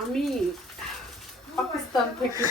আমি পাকিস্তান থেকে।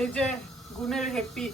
এই যে গুণের হ্যাপি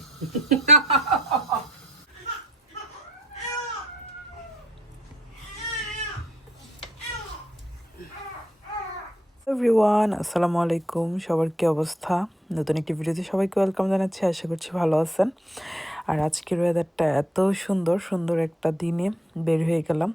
এভরিওয়ান আসসালামু আলাইকুম। সবার কি অবস্থা? নতুন একটি ভিডিওতে সবাইকে ওয়েলকাম জানাচ্ছি। আশা করছি ভালো আছেন। আর আজকের ওয়েদারটা এত সুন্দর সুন্দর একটা দিনে বের হয়ে গেলাম।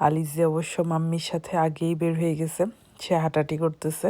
আলিজি অবশ্য মাম্মির সাথে আগেই বের হয়ে গেছে, সে হাঁটাহাঁটি করতেছে।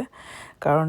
কারণ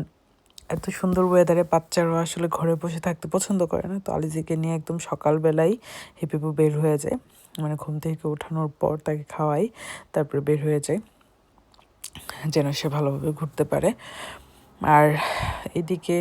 এত সুন্দর ওয়েদারে বাচ্চারা আসলে ঘরে বসে থাকতে পছন্দ করে না। তো আলিজিকে নিয়ে একদম সকালবেলাই হেপিপু বের হয়ে যায়। মানে ঘুম থেকে ওঠানোর পর তাকে খাওয়াই, তারপরে বের হয়ে যায়। যেন সে ভালোভাবে ঘুরতে পারে। আর এদিকে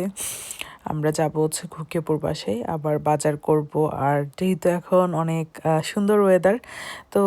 আমরা যাব হচ্ছে খুকিয়াপুর বাসে আবার বাজার করব। আর যেহেতু এখন অনেক সুন্দর ওয়েদার তো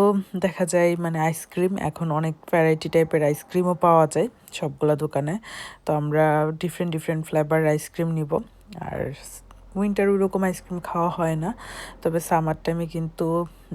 দেখা যায় মানে আইসক্রিম এখন অনেক ভ্যারাইটি টাইপের আইসক্রিমও পাওয়া যায় সবগুলা দোকানে। তো আমরা ডিফারেন্ট ডিফারেন্ট ফ্লেভার আইসক্রিম নিব। আর উইন্টার ওইরকম আইসক্রিম খাওয়া হয় না। তবে সামার টাইমে কিন্তু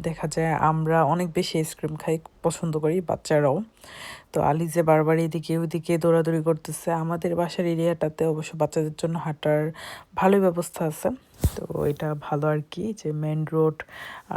দেখা যায় আমরা অনেক বেশি আইসক্রিম খাই, পছন্দ করি বাচ্চারাও। তো আলি যে বারবার এদিকে ওদিকে দৌড়াদৌড়ি করতেছে। আমাদের বাসার এরিয়াটাতে অবশ্য বাচ্চাদের জন্য হাঁটার ভালোই ব্যবস্থা আছে। তো এটা ভালো আর কি যে মেন রোড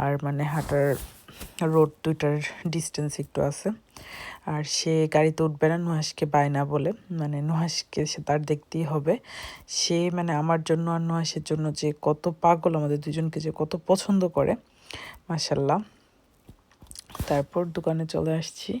আর মানে হাঁটার রোড দুইটার ডিস্টেন্স একটু আছে। আর সে গাড়িতে উঠবে না নুহাসকে বায়না বলে। মানে নুহাসকে সে তার দেখতেই হবে। সে মানে আমার জন্য আর নুহাসের জন্য যে কত পাগল আমাদের দুজনকে যে কত পছন্দ করে। মাসাল্লাহ তারপর দোকানে চলে আসছি।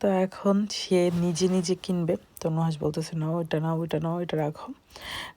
তো এখন সে নিজে নিজে কিনবে। তো নুহাস বলতেছে না ওইটা নাও ওইটা নাও ওইটা রাখো।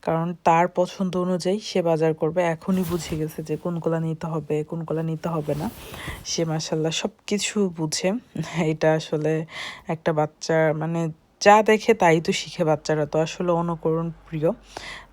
কারণ তার পছন্দ অনুযায়ী সে বাজার করবে। এখনই বুঝে গেছে যে কোনগুলা নিতে হবে, কোনগুলা নিতে হবে না। সে মাসাল্লাহ সব কিছু বুঝে। এটা আসলে একটা বাচ্চার মানে যা দেখে তাই তো শিখে বাচ্চারা। তো আসলে অনুকরণ প্রিয়।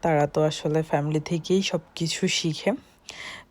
তারা তো আসলে ফ্যামিলি থেকেই সব কিছু শিখে।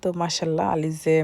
তো মাসাল্লাহ আলিজে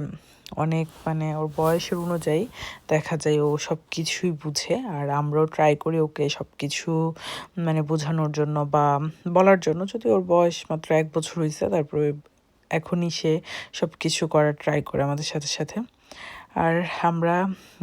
অনেক মানে ওর বয়সের অনুযায়ী দেখা যায় ও সব কিছুই বুঝে আর আমরাও ট্রাই করি ওকে সব কিছু মানে বোঝানোর জন্য বা বলার জন্য। যদি ওর বয়স মাত্র এক বছর হয়েছে তারপরে এখনই সে সব কিছু করার ট্রাই করে আমাদের সাথে সাথে। আর আমরা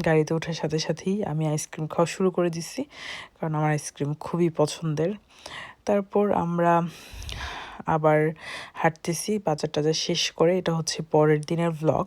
গাড়িতে ওঠার সাথে সাথেই আমি আইসক্রিম খাওয়া শুরু করে দিচ্ছি কারণ আমার আইসক্রিম খুবই পছন্দের। তারপর আমরা আবার হাঁটতেছি, বাজার টাজার শেষ করে, এটা হচ্ছে পরের দিনের ভ্লগ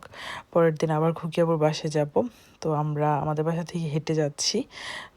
পরের দিন আবার খুকিয়াপুর বাসে যাব। তো আমরা আমাদের বাসা থেকে হেঁটে যাচ্ছি।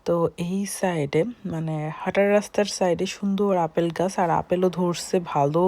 তো এই সাইডে মানে হাঁটার রাস্তার সাইডে সুন্দর আপেল গাছ, আর আপেলও ধরছে ভালো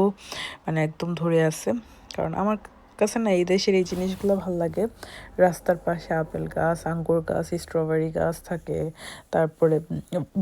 মানে একদম ধরে আছে। কারণ আমার কাছে না এই দেশের এই জিনিসগুলো ভালো লাগে। রাস্তার পাশে আপেল গাছ, আঙ্গুর গাছ স্ট্রবেরি গাছ থাকে, তারপরে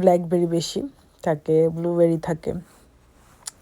ব্ল্যাকবেরি বেশি থাকে ব্লুবেরি থাকে।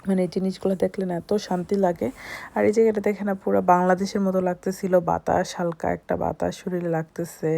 মানে এই জিনিসগুলো দেখলে না এত শান্তি লাগে। আর এই জায়গাটা দেখে না, পুরো বাংলাদেশের মতো লাগতেছিল। বাতাস, হালকা একটা বাতাস শরীরে লাগতেছে।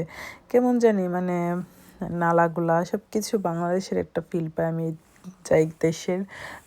কেমন জানি মানে নালাগুলা সব কিছু বাংলাদেশের একটা ফিল পাই আমি যাই দেশের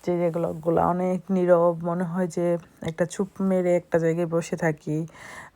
যে যেগুলোগুলো অনেক নীরব, মনে হয় যে একটা চুপ মেরে একটা জায়গায় বসে থাকি।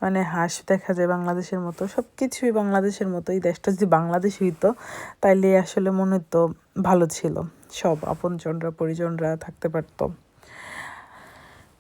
মানে হাঁস দেখা যায় বাংলাদেশের মতো সব কিছুই বাংলাদেশের মতো। এই দেশটা যদি বাংলাদেশ হইতো, তাইলে আসলে মনে হতো ভালো ছিল। সব আপনজনরা, পরিজনরা থাকতে পারতো।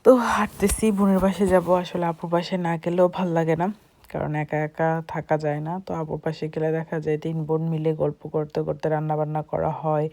তো হাঁটতেছি, বোনের বাসে যাব। আসলে আপুর বাসে না গেলেও ভালো লাগে না, কারণ একা একা থাকা যায় না। তো আপুর পাশে গেলে দেখা যায় তিন বোন মিলে গল্প করতে করতে রান্না বান্না করা হয়,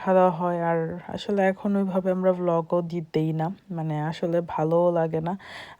খাওয়া হয়। আর আসলে এখন ওইভাবে আমরা ভ্লগও দিতেই না মানে আসলে ভালোও লাগে না।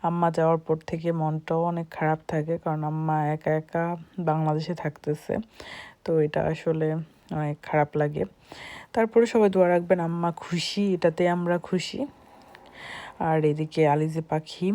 আম্মা যাওয়ার পর থেকে মনটাও অনেক খারাপ থাকে, কারণ আম্মা একা একা বাংলাদেশে থাকতেছে। তো এটা আসলে অনেক খারাপ লাগে। তারপরে সবাই দোয়া রাখবেন আম্মা খুশি এটাতে আমরা খুশি। আর এদিকে আলিজে পাখি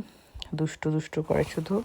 দুষ্টু দুষ্টু করে শুধু।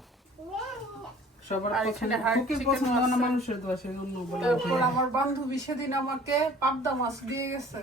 আমার বান্ধবী সেদিন আমাকে পাবদা মাছ দিয়ে গেছে।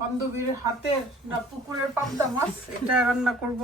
বান্ধবীর হাতের না পুকুরের পাবদা মাছ এটা রান্না করব।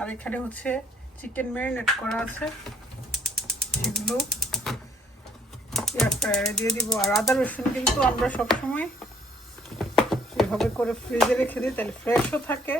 আর এখানে হচ্ছে চিকেন ম্যারিনেট করা আছে। সেগুলো ফ্রায়ারে দিয়ে দিব আর আদা রসুন কিন্তু আমরা সবসময় এভাবে করে ফ্রিজে রেখে দিই তাহলে ফ্রেশও থাকে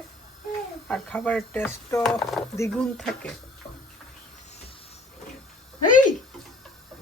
আর খাবারের টেস্টও দ্বিগুণ থাকে।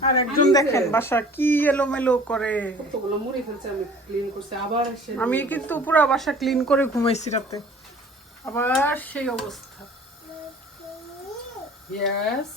আর একজন দেখেন বাসা কি এলোমেলো করে। কতগুলো আমি আবার আমি কিন্তু পুরো বাসা ক্লিন করে ঘুমাইছি রাতে। আবার সেই অবস্থা। ইয়েস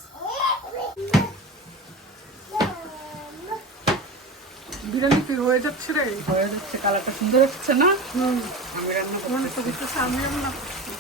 বিরিয়ানি কি হয়ে যাচ্ছে রে? হয়ে যাচ্ছে কালারটা সুন্দর হচ্ছে না? আমি রান্না করব মনে তো দিতেছে আমি রান্না করছি।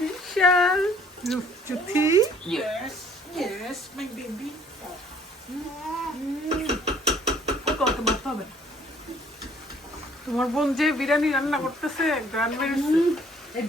বিশাল। লুচুথি. কত মারতে হবে? তোমার বোন যে বিরিয়ানি রান্না করতেছে গ্রান মেরেছে এই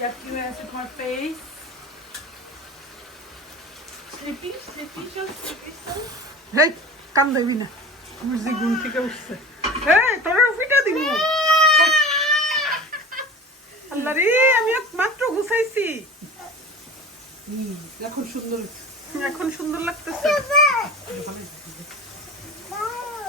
লাজাবাব যাব Yes, with my face. Sleepy, sleepy, just sleepy, so. হেই কান দেবি না। আমার ঘুম থেকে উঠছে। এই তোর ফিটা দিব। আল্লাহ রে আমি মাত্র ঘুষাইছি এখন সুন্দর। এখন সুন্দর লাগতেছে।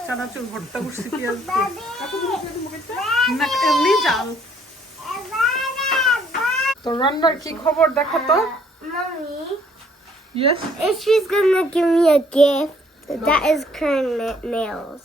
চানাচুর ভর্তা করছি পেঁয়াজ না এমনি জাল। তো রান্নার কি খবর দেখো তো? Mommy, yes if she's gonna give me a gift, that is current na- nails.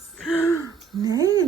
নেই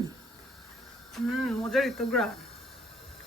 হুম মজারই তো গ্রাম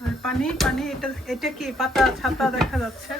আর পানি পানি এটা এটা কি? পাতা ছাতা দেখা যাচ্ছে।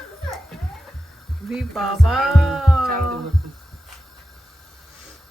রি বাবা।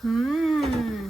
হুম।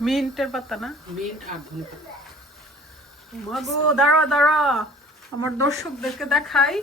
মিন্টের পাতা না? মিন্ট আর ধনে পাতা। মাগো দাঁড়া দাঁড়া আমার দর্শকদেরকে দেখাই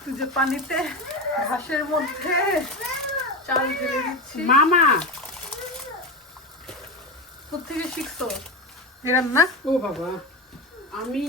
তুই যে পানিতে ঘাসের মধ্যে চাল ঢেলে দিচ্ছি। মামা! কোথেকে শিখছো? এরম না? ও বাবা আমি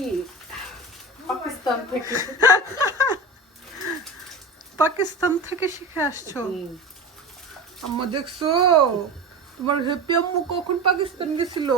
পাকিস্তান থেকে। পাকিস্তান থেকে শিখে আসছো? আম্মা দেখছ? তোমার হেপি আম্মু কখন পাকিস্তান গেছিল?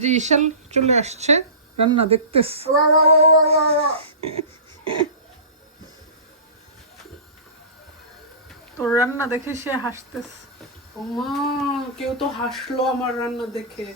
যে ইশাল চলে আসছে। রান্না দেখতেছ? তোর রান্না দেখে সে হাসতেস মা কেউ তো হাসলো আমার রান্না দেখে।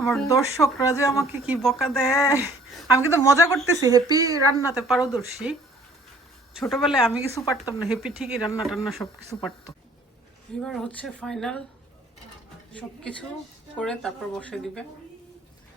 আমার দর্শকরা যে আমাকে কি বকা দেয়? আমি কিন্তু মজা করতেছি হ্যাপি রান্নাতে পারদর্শী। ছোটবেলায় আমি কিছু পারতাম না হ্যাপি ঠিকই রান্না টান্না সব কিছু পারতো। এবার হচ্ছে ফাইনাল সব কিছু করে তারপর বসে দিবে।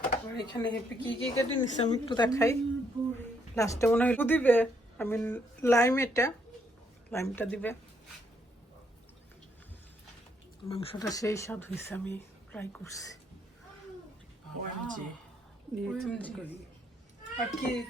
আর এখানে হ্যাপি কি কি কেটে নিচ্ছে আমি একটু দেখাই। লাস্টে মনে হয় দিবে। আমি লাইম এটা। লাইমটা দিবে। মাংসটা সেই স্বাদ হয়েছে আমি ট্রাই করছি। আর কি?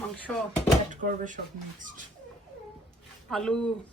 মাংস। Add করবে সব next. আলু।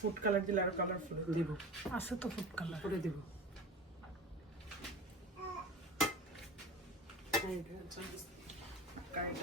Food color দিলে আরও কালারফুল দিব। আছে তো ফুড কালার করে দিব।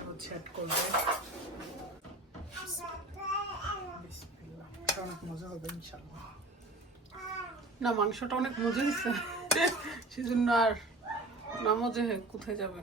হচ্ছে অ্যাড করবে। অনেক মজা হবে ইনশাআল্লাহ। না মাংসটা অনেক মজা হয়েছে। সেজন্য আর না মজা কোথায় যাবে?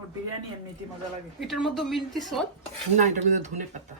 ওর বিরিয়ানি এমনিতেই মজা লাগে। এটার মধ্যে মিন্টি সদ না এটার মধ্যে ধনে পাতা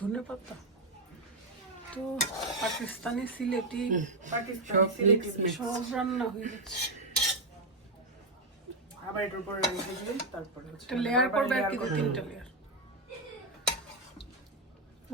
ধনে পাতা তো পাকিস্তানি সিলেটি সব রান্না হয়ে যাচ্ছে আবার এটার উপরে রেখে দিলে তারপরে একটা লেয়ার করবে আর কি দু তিনটা লেয়ার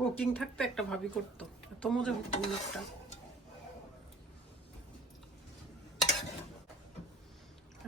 ওকিং থাকতে একটা ভাবি করতো এত মজা হতো একটা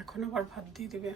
এখন আবার ভাত দিয়ে দিবে।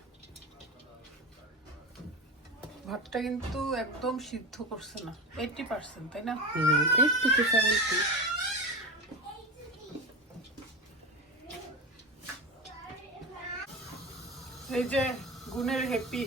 ভাতটা কিন্তু একদম সিদ্ধ করছে না। এইটি পার্সেন্ট তাই না? সেভেন্টি এই যে গুণের হ্যাপি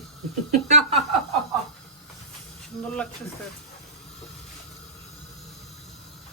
সুন্দর লাগতেছে।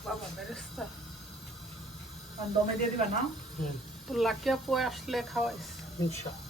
বাবা বেরেস্তা। আর দমে দিয়ে দিবা না? তো লাকি আপু আসলে খাওয়াইস। ইনশাআল্লাহ।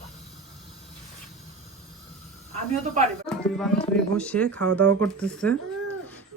আমিও তো পারি। দুই বান্ধবী বসে খাওয়া দাওয়া করতেছে।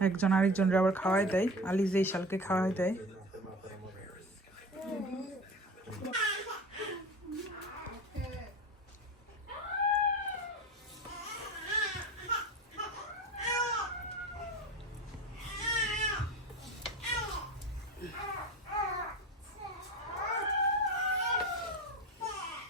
একজন আরেকজনের আবার খাওয়াই দেয়। আলি যেই শালকে খাওয়াই দেয়।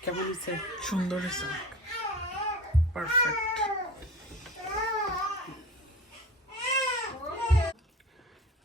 কেমন হয়েছে সুন্দর হয়েছে পারফেক্ট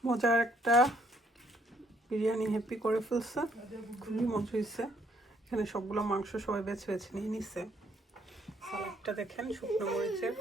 মজার একটা বিরিয়ানি হ্যাপি করে ফেলছে। খুবই মজা হয়েছে। এখানে সবগুলো মাংস সবাই বেছে বেছে নিয়ে নিছে। সালাদটা দেখেন শুকনো মরিচের।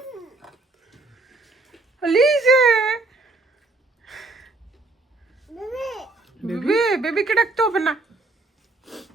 বেবি? বেবিকে ডাকতে হবে না।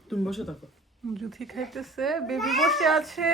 তুমি বসে থাকো। জুথি খাইতেছে বেবি বসে আছে।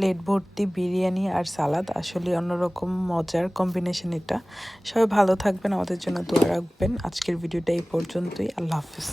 প্লেট ভর্তি বিরিয়ানি আর সালাদ। আসলে অন্যরকম মজার কম্বিনেশন এটা। সবাই ভালো থাকবেন, আমাদের জন্য দোয়া রাখবেন। আজকের ভিডিওটা এই পর্যন্তই। আল্লাহ হাফিজ।